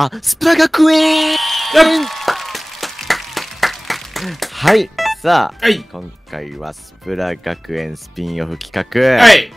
あ、スプラ学園はい。さあ、はい。今回はスプラ学園スピンオフ企画、はい。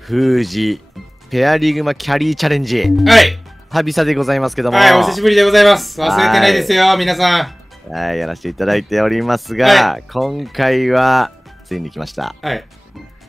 封じペアリグマキャリーチャレンジ、はい。旅さでございますけども、はい。お久しぶりでございます。忘れてないですよ、皆さはい、やらせていただいておりますが、は今回は、ついに来ました。ん。はい。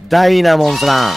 ダイナモンさ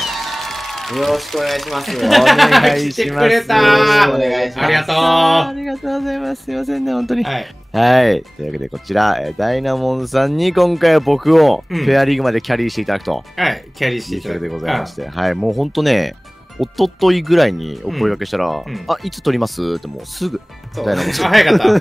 よろしくお願いします。ん、お願いします。来てくれたーお願いしますありがとうありがとうございます。すいませんね、本当に。はい。はい。というわけで、こちら、えーダイナモンさんに今回は僕をうんペアリグマでキャリーしていただくとはい。キャリーしていただくございまして、はい。もう本当ね、おとといぐらいにお声掛けしたら、んあ、いつ撮りますってもうすぐそうダイナモンあ、さん早かった。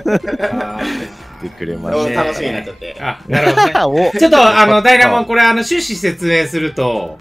てくれまし楽しみになっちゃってー。あ、なるほどね。ちょっと、あの、ダイナモン、これ、あの、趣旨説明すると、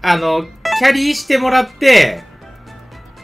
あの、キャリーしてもらって、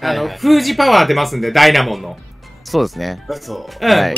あの、はいはい封じパワー出ますんで、ダイナモンの。そうですね。そう。うんはい。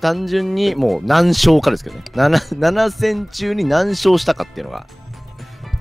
単純にもう何勝かですけどね。7, 7戦中に何勝したかっていうのが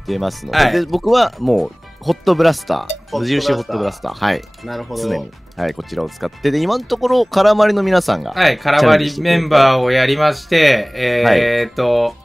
出ますので、はい。で僕はもうホットブラスター、無印ホットブラスター、はい、なるほど。常に、はい、こちらを使って、で、今のところ、絡まりの皆さんが、はい、カラバリメンバーをやりまして、えーっと、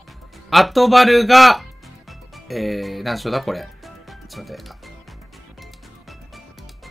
アトバルが、えー、何勝だ？これ。ちょっと待って。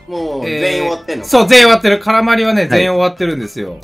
もうえー全員終わってんのそう、全員終わってる。カラマリはね、全員終わってるんですよ。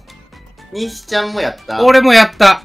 西ちゃんもやった？俺もやった。あ、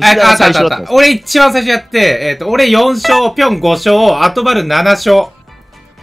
あったあった俺一番最初やって、えーっと、俺4勝、ぴょん5勝、アトバル7勝。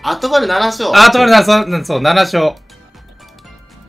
アトバル7勝？あアトバル7勝、うんそう、7勝。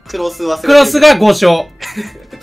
クロス忘れてるクロスが5勝。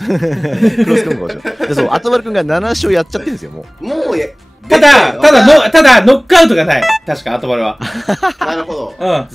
クロス君がで、そう、後丸君が7勝やっちゃってるんですよ、もう。もうや、ただ、ただ、の、ただ、ノックアウトがない。確か、アトバルは。なるほど。うん。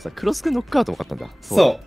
さクロス君ノックアウトも勝ったんだ。そ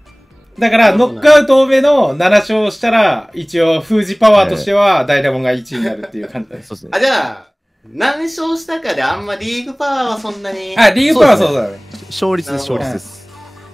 う。だから、ノックアウト多めの7勝したら、一応、封じパワーとしては、ダイナモンが1位になるっていう感じです。そうですねあ、。じゃあ、何勝したかであんまリーグパワーはそんなに？あ、リーグパワーそうだね。勝率です、勝率です。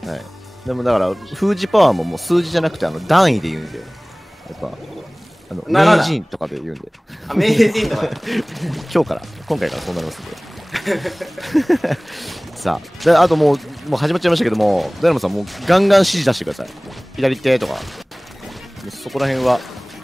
はい。でもだから、封じパワーももう数字じゃなくて、あの、段位で言うんで、やっぱ、あの、名人とかで言うんで、あ、名人とか。今日から、今回からそうなりますんで。さあ、であともう、もう始まっちゃいましたけども、ダイナモンさんもうガンガン指示出してください。左手とか。そこら辺は、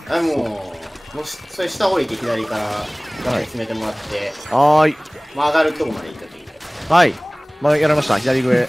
あ、もう、もうしそれ下降りて左から、はい進めてもらって、はーい。まあ上がるとこまで行ったといい。いはい。まあ、やられました。左上、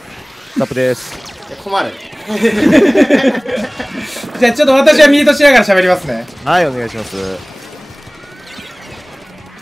タップです。や困るね。じゃあ、ちょっと私はミートしながら喋りますね。はい、お願いします。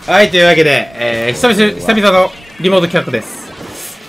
はい、というわけで、えー、久々、久々のリモート企画です。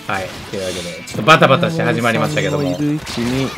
はい、というわけで、ちょっとバタバタして始まりましたけども。いる位置に、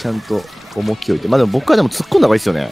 ちゃんと重きを置いて。まあでも僕はでも突っ込んだ方がいいですよね。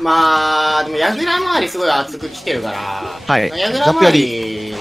まあ、でも、矢倉周りすごい熱く来てるから、はい矢倉周り、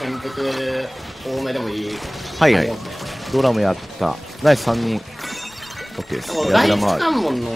潜伏多めでもいい。はいはいドラムやった。ナイス3人。OK です。だから第一矢倉回り関門の、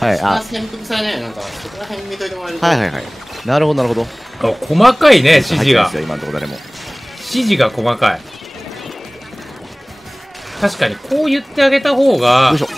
はい、あ、潜伏されないよなんか、そこら辺見といてもらえると。はいはいはい。なるほどなるほど。あ細かいね、指示が今のところ誰も。指示が細かい。確かに、こう言ってあげた方がよいし、ょ。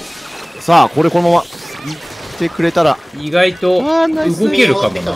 さあ、これこのまま、言ってくれたら、意外と動けるかもな。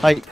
はい。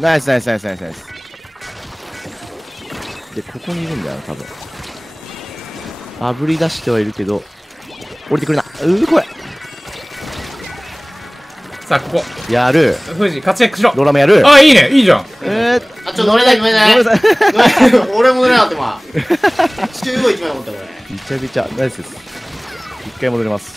ナイスナイスナイスナイスナイス。で、ここにいるんだよな、多分。あぶり出してはいるけど、降りてくるな。うー、これ。さあ、ここ、やる。富士、活躍しろ。ドラムやる。あ、いいね、いいじゃん。えー、あ、ちょ、乗れない、乗れない。乗れない俺も乗れなかった、今。中央一枚残った、これ。びちゃびちゃ、ナイスです。一回戻ります。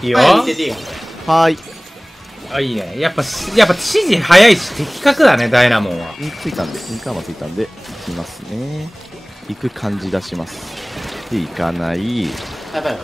いいよ。前見てていいよ、こはーい。あ、いいね。やっぱし、やっぱ指示早いし、的確だね、ダイナモンは。についたんで、インカーマついたんで、行きますね。行く感じ出します。で、行かない。れ。やばいや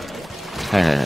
ばい。はいはいはい。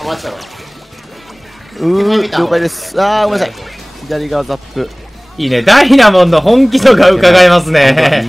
うー、了解です。あー、ごめんなさい。左側ザップ。いいね、ダイナモンの本気度が伺えますね。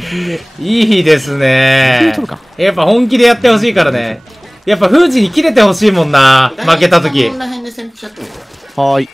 いいです右ね。やっぱ本気でやってほしいからね。やっぱ封じに切れてほしいもんな、れ。負けた時こん。な辺で潜伏しちゃってもいいよはーい。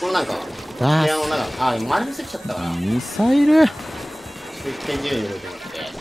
このなんか、部あ屋の中、あ、今丸見せちゃったかミサイル。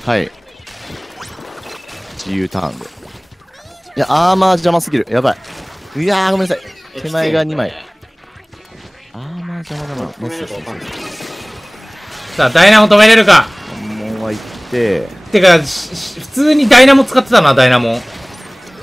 はい。自由ターンで。いや、アーマー邪魔すぎる。やばい。いやー、ごめんなさい。え手前が2枚アーマー邪魔だな。これ止めるかわかんないさあ、ダイナモン止めれるか？もうは行って、てか、普通にダイナモ使ってたな、ダイナモン。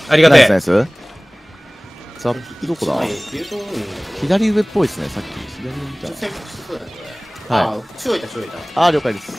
ありがてえ。ナイスナイス。ザップどこだ？左上っぽいですね、さっき。左上見た。ちょっと潜伏してそうだねこれはいあいたいたあー、了解です。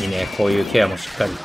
いいね、こういうケアもしっかり。こ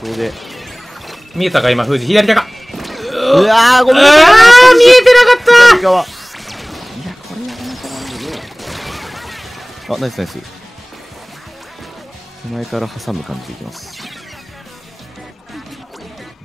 こで。見えたか、今、富士。左手か。うわー、ごあめんなさい。ー、見えてなかっ左側。いや、これやらなきゃな。あ、ナイスナイス。手前から挟む感じでいきます。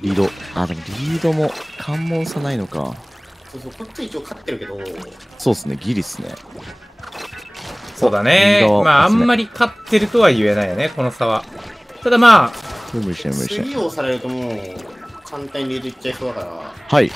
リード。あ、でもリードも関門差ないのか。そうそうこっち一応勝ってるけどそうっすね、ギリっすね。た。そうだねまあ、あんまり勝ってるとは言えないよね、この差は。ただまあ、無理して無理して。次をされるともう簡単にリードいっちゃいそうだからはい。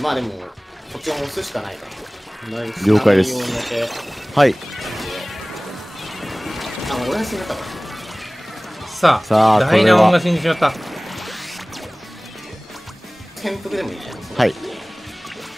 まあでもこっちも押すしかないから了解ですはい。あもう俺は死んだからさあ、さあダイナモンが死んでしまった。転覆でもいいねはい。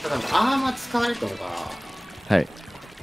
ただアーマー使われると思うからはい。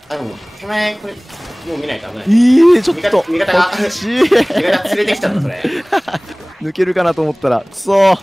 あでも手前これもう見ないと危ないいいちょっと。味方味方が味方連れてきたそれ 抜けるかなと思ったら、くそー。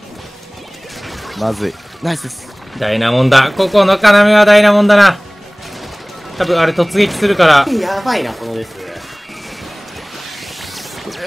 まずい。ナイスです。ダイナモンだ。ここの要はダイナモンだな。多分あれ突撃するから。やばいなこのです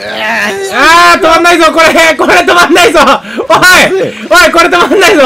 あー止まんないぞこれこれ止まんないぞおいおいこれ止まんないぞ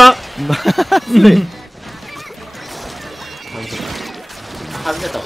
外れたわ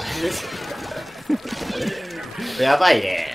やばいね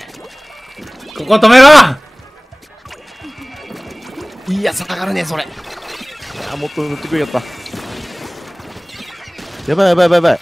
ここ止めろいや、下がるね、それ。いや、もっと塗ってくれよった。やばいやばいやばいやばい。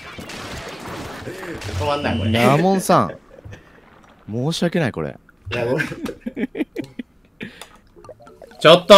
止まんないこれナモンさん。申し訳ない、これ。いや俺ちょっと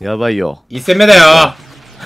やばいよ。一戦目だよ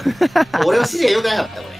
俺は指示が良くなかったこれ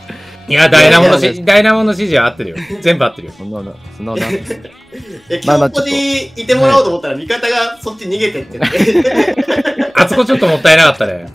いや、ダイナモンのいやいやし、ダイナモンの指示は合ってるよ。全部合ってるよ。そんなな、そんなな。え、まあまあここにいてもらおうと思ったら味方がそっち逃げてって言って。あそこちょっともったいなかったね。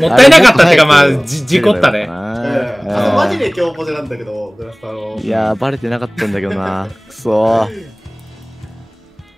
もったいなかったっていうか、まあ、じ、事故ったね。うんあそこマジで強ポジなんだけど、ブラスターの。いやー、バレてなかったんだけどな。くそ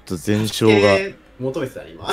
と全勝が。えー求めてたね、今。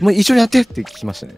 もう一緒にやってって聞きましたね。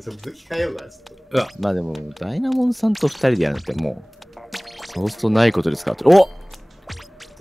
ちょっと武器変えようかな、ちょっと。まあでも、ダイナモンさんと二人でやるってもう、そうするとないことですから。お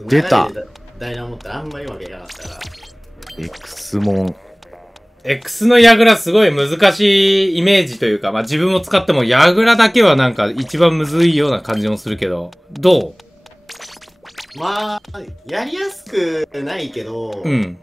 出たダイナモってあんまりうまくいかなかったから。X モン。X の矢倉すごい難しいイメージというか、まあ自分も使っても矢倉だけはなんか一番むずいような感じもするけど、どまあ、やりやすくないけど、ううん。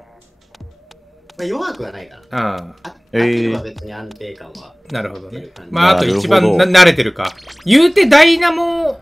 まあ、弱くはないかな。ああ、えーは別に安定感は。あ、なるほどねまああと一番な慣れてるか。言うてダイナモ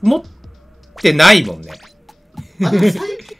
持ってないもんね。あ、でも最近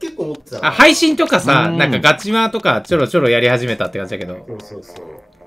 結構持ってたあ、配信とかさ、うんなんかガチマーとかちょろちょろやり始めたって感じだけど、そうそうそう。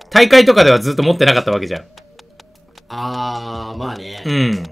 大会とかではずっと持ってなかったわけじゃん。あー、まあね。うん。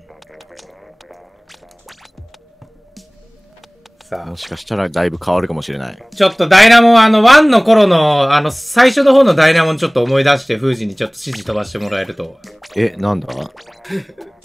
さもしかしたらだいぶ変わるかもしれない。あ、ちょっとダイナモン、あの、1の頃の、あの、最初の方のダイナモンちょっと思い出して、封じにちょっと指示飛ばしてもらえると。え、なんだ？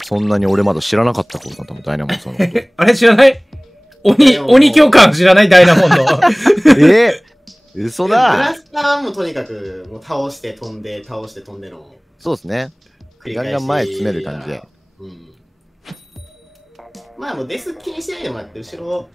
そんなに俺まだ知らなかったことだったもん、ダイナモンさんのこと。え、あれ知らない？鬼、鬼教官知らないダイナモンの。え？嘘ブラだスターはもうとにかく、もう倒して飛んで、倒して飛んでのそうですね。ガンガン前詰める感じで。うん。まあもうデス気にしないでもらって、後ろ、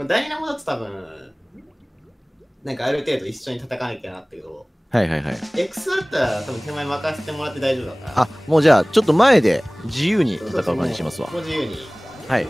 まあ、ダイナモだと多分、なんかある程度一緒に戦わなきゃなったけど、はいはいはい。X だったら多分手前任せてもらって大丈夫だから。あ、もうじゃあ、ちょっと前で自由に戦う感じにしますわも。う自由に。はい。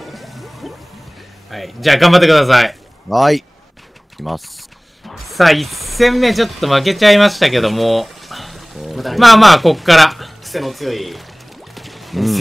はい。じゃあ頑張ってください。はい。いきます。さあ、1戦目ちょっと負けちゃいましたけども、まあまあ、こっから。癖の強い、うん。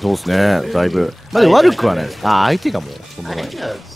そうですね。だいぶ。まあでも悪くはないです。あ、相手がもう、そんなない。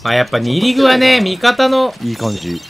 まあやっぱ2リグはね、味方の、いい感じ。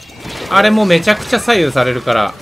あれもめちゃくちゃ左右されるから、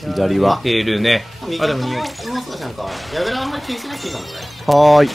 左は。出るね。味あ、でも方もう2まそうじゃんか。矢倉あんまり気にしなくていいかもね。はーい。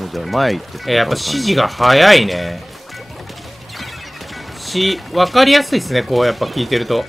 もうじゃあ前行って。えーやっぱ指示が早いね。し、わかりやすいっすね、こうやっぱ聞いてると。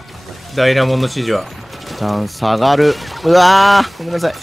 ダイナモンの指示は。一旦下がる。うわーごめんなさい。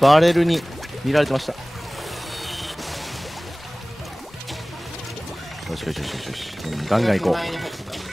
バレルに見られてました。よしよしよしよしうんガンガン行こう。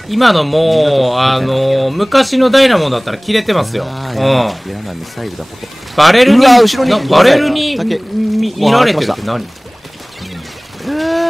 今のもうあのー昔のダイナモンだったら切れてますよ、あうん、ルだことバレルにバレルに見られてるって何？うわ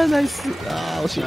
ーナイス。あー惜しい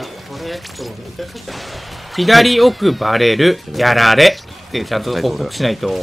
左奥バレルやられ。ってちゃんと報告しないと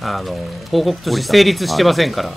あの報告として成立してませんから、カ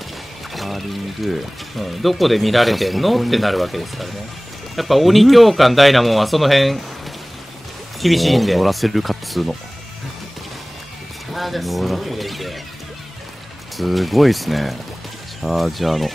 ーリング。うん、どこで見られてんの？ってなるわけですからね。やっぱ鬼教官ダイナモンはその辺厳しいんで。乗らせるかっつうの。たあーでもすごいすごいっすね。チャージャーの。こ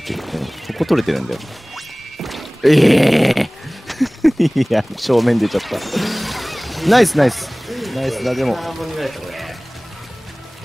っちここ取れてるんだよ。ええいや正面出ちゃった。ナイスナイス。ナイスだでも。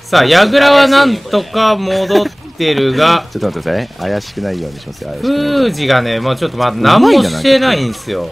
さあ櫓はなんとか戻ってるが ちょっと待ってください。怪しくないようにしますよ封じがねもうちょっとまだ何もしてないんですよ。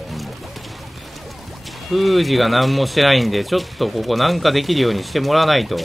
封じが何もしてないんでちょっとここなんかできるようにしてもらわないと。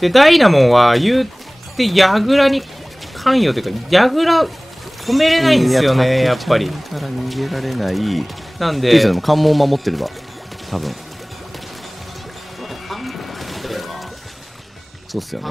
でダイナモンは言って櫓に関与というか櫓止めれないんですよねやっぱり。逃げられないなんで。ですよでも関門守ってれば多分。そうっすよね。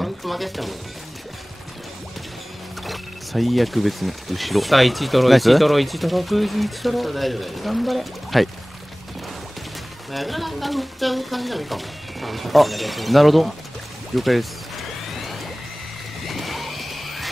最悪別に後ろ。さあ1トロ1トロ1トロブーズ1トロ。頑張れ。はい。あなるほど。了解です。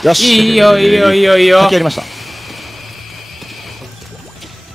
よし。いいよいいよいいよいいよ。やりました。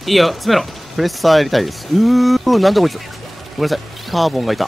いいよ詰めろ。プレッサーやりたいです。うーなんだこいつ。ごめんなさい。カーボンがいた。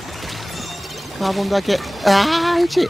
カーボンだけ。あー1飛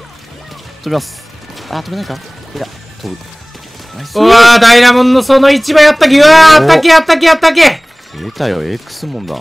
びます。あー飛べないか。いや飛ぶ。うわーダイナモンのその一番やったけ。うわーあったけあったけあったけ。出たよ X モンだ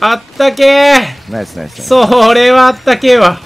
あったけ。ナイスナイスナイス。それはあったけわ。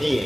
いいね。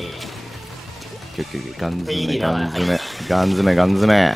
いいガン詰めガン詰めガン詰めガン詰め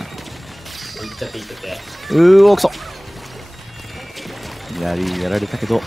いっちゃっていっちゃってうーおくそやりやられたけど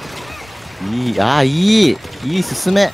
いいあーいいいい進め。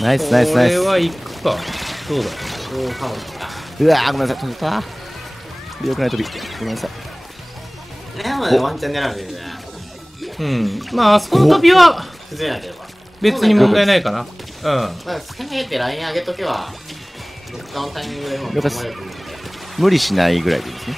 ナイスナイスナイス。これは行くか。どうだ？うわーごめんなさい。飛んでた？よくない飛び。ごめんなさい。ねまでワンチャン狙うね。うん。まああそこの飛びは崩れなければ。別に問題ないかな。うん。まあせめてライン上げとけばどっかのタイミングでも無理しないぐらいでいいですね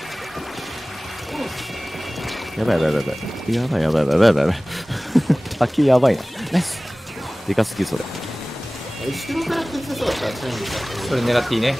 やばいやばいやばい。やばいやばいやばいやばい。やばいやばい滝やばいな。ナイスでかすぎそれ。後ろから崩せそうだったらチャレンジしたそれ狙っていいね。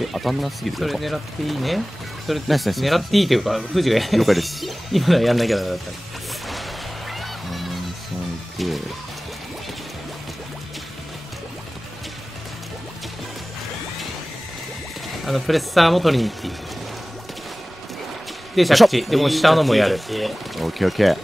え当たんなすぎるそれ狙っていいね。それナイスナイス狙っていいというか富士が了解です。今のはやんなきゃダメだった。7 3いてあのプレッサーも取りに行っていいで着地。でも下のもやる。オッケーオッケー。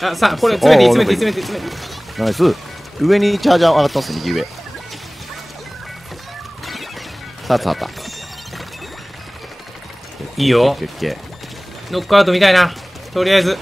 あさあこれ詰めて詰めて詰めて詰めてナイス。上にチャージャー上がってます右上。さあさあたいいよ。オッケーオッケーノックアウトみたいな。とりあえず。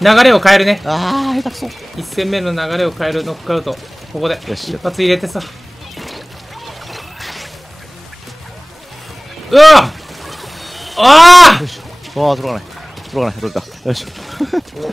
流れを変えるね。あー下手くそ。1戦目の流れを変えるノックアウト。ここで。よし。一発入れてさ。うわあよしああ届かない。届かない。取れた。よし よしよ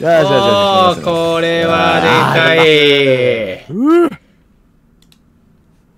しよしこれはでかい。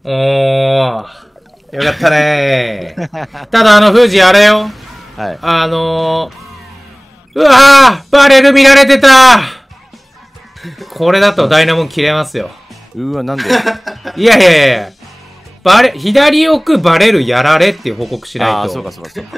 おー。よかったね。ただあの富士あれよ。はい。あのー、うわーバレル見られてた。これだとダイナモン切れますよ。うーわなんで？いやいやいやバレ、左奥バレるやられっていう報告しないと。ああそうかそうかそうか。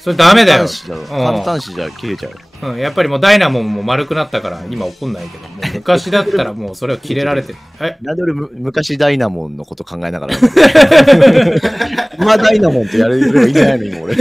それダメだよ。簡単詞だろ簡単詞じゃ切れちゃう。うん、うん。やっぱりもうダイナモンも丸くなったから今怒んないけど、もう昔だったらもうそれは切れられてる。え？なんで俺む昔ダイナモンのこと考えながら。今ダイナモンってやれればいいんじゃないの今俺。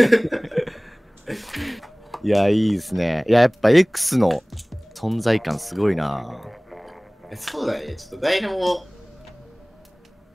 いやいいですね。いややっぱ X の存在感すごいな。そうだね、ちょっとダイナモ、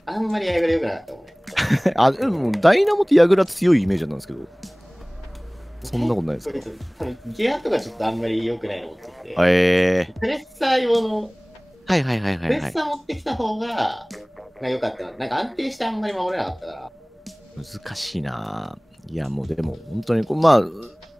あんまりやぐらよくなかったもんね。あでもダイナモって矢倉強いイメージなんですけどそんなことないですこれ多分ギアとかちょっとあんまり良くないの持ってきて。えプレッサー用の、ー、はいはいはいプはいはいレッサー持ってきた方が、が良かったな。なんか安定してあんまり守れなかったから。難しいないやもうでも本当にこうまあ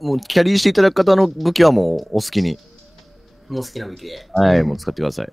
もうキャリーしていただく方の武器はもうお好きにもう好きな武器で。はい、もう使ってください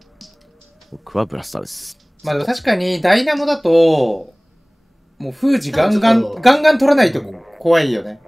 僕はブラスターですまあでも確かにダイナモだと、もう封じガンガン、ガンガン取らないと怖いよね。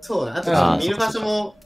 そうだ、あと見る場所も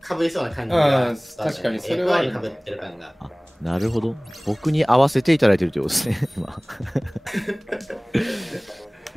かぶりそうな感じがうん確かにそれはねかぶってる感が。なるほど僕に合わせていただいてるということですね今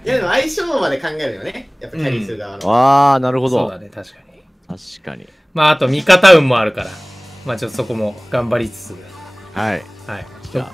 いやでも相性まで考えるよね。やっぱキャリーする側の。ああなるほどそうだね、確かに。確かにまああと味方運もあるから。まあちょっとそこも頑張りつつ。はいはい。じゃあ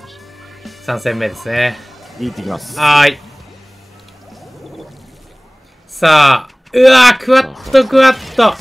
3戦目ですね。いってきますはーい。さあ、うわークワッドクワッド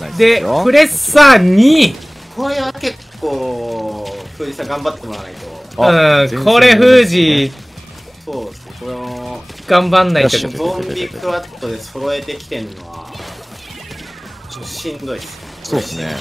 ナイスで、よプレッサー 2! これは結構、藤井さん頑張ってもらわないと。うん、これ、封じ、そうですね、この頑張んないとゾンビクワッドで揃えてきてんのは、ちょっとしんどいっす。そうですね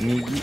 右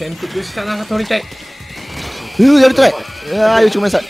潜伏したな、取りたい。うーやりたい。うわーよちごめんなさい。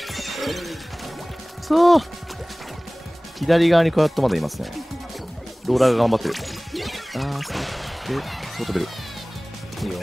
そう。左側にクワッドまだいますね。ローラーが頑張ってる。あーそう。でそう飛べる。いいよ。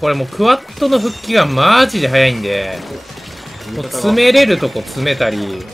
これもうクワッドの復帰がマジで早いんで、もう詰めれるとこ詰めたり、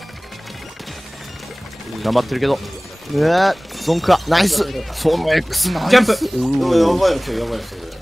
頑張ってるけど。うわーゾンクアナイス。その X ナイス。ジャンプ。うー。やばいの来てる、やばいの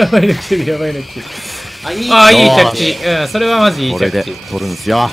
やばいの来てる、やばいの来てる。あ、いいああ、いい着地。うん、それはマジいいこれで着地。取るんすよ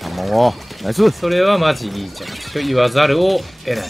関門をナイスそれはマジいい着地と言わざるを得ない。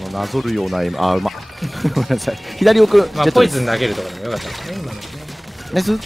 このなぞるような今あーうま ごめんなさい左奥まあ、ポイズン投げるとかでもよかったですね、今のね。ナイス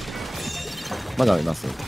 まだありますちょっと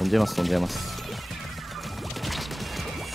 飛んじゃいます飛んじゃいます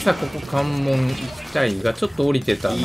さあ、ここ関門行きたいが、ちょっと降りてた。い。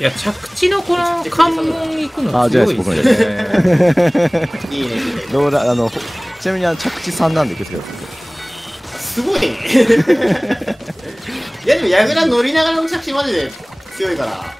や、着地のこの関門行くのあじゃあ強いですね。いいね、いいね。ローラーあのほちなみにあの着地3なんで気をつけてくださいすごいね。いやでも、矢倉乗りながらの着地マジで強いから。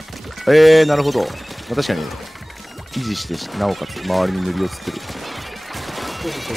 えー、なるほど、まあ、確かに維持してしなおかつ周りに塗り移ってるそうそうそ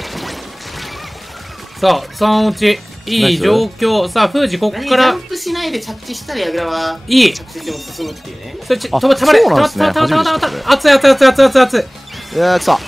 う。さあ、3落ち。いい状況。さあ、封じ、こっ何ジャからン、プしないで着地したら矢倉はいい。着地も進むっていうね。それち、あたま、たまれ、たま、そうなんですねたま、たま、たま、たま、った熱い、熱い、熱い、熱い、熱い、熱い。いやー来た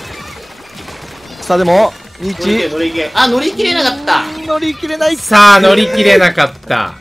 さあでも乗り切れ、1乗り切れ。あ、乗り切れなかった。乗り切れないさあ、乗り切れなかった。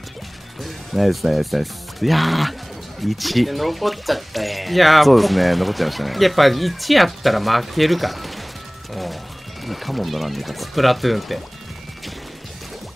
ナイスナイスナイスいやー1で残っちゃったね。いやー、そうですね残っちゃいましたねやっぱ1やったら負けるから。うん。いいカモンだな味方スプラトゥーンって。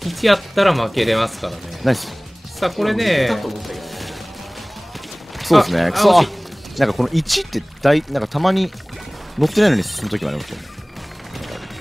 1やったら負けれますからね。ナイスさあ、これね。そうですねあくそなんかこの1って大なんかたまに乗ってないのに進む時もありますよね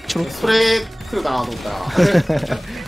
ちょろっそれ来るかなと思ったら。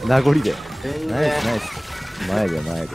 と 名残で全ナイスナ然。イス前で前で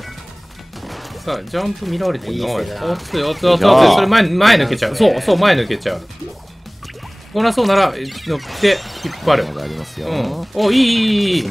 さあ、ジャンプ見られてるいいのっすね熱い、熱い、熱い、熱い。それ前、前抜けちゃう。そう、そう、前抜けちゃう。こらそうなら、乗って、引っ張る。まだありますよ、うん。お、いい、いい、いい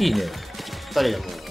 いいね。二人でも。それ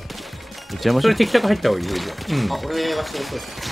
いっちゃいましょう敵宅入った方がいいよ。うんあ、。俺は死にそうです。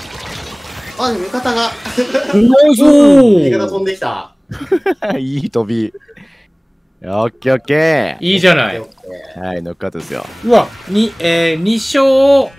あ、味方が、お味方飛んできた。いい飛びオッケーオッケいいじゃない。はいノックアウトですようわ、に、えー、2勝、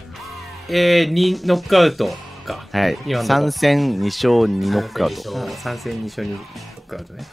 えー、2ノックアウトか。はい今のとこ3戦2勝2ノックアウトそううん、3戦2勝2ノックアウトね。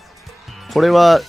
これは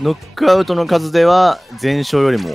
ノックアウトの数では全勝よりも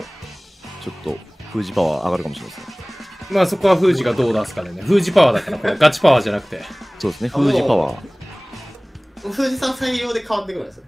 ちょっと封じパワー上がるかもしれないですねまあそこは封じがどう出すかでね。封じパワーだから、これガチパワーじゃなくて。そうですね封じパワー富士山採用で変わってくるんですよ。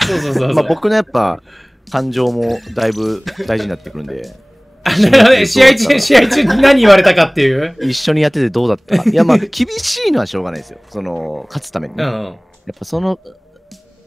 そうそうそうそう。まあ僕のやっぱ感情もだいぶ大事になってくるんで 試合中、試合中に何言われたかっていう。一緒にやっててどうだった？かいやまあ厳しいのはしょうがないですよ。その勝つためにね、やうん。っぱその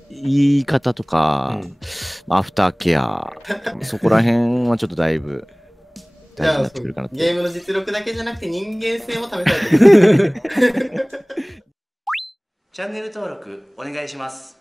言い方とか、うん。アフターケアそこら辺はちょっとだいぶ大事になってくるかなゲームの実力だけじゃなくて人間性も試されてる。チャンネル登録お願いします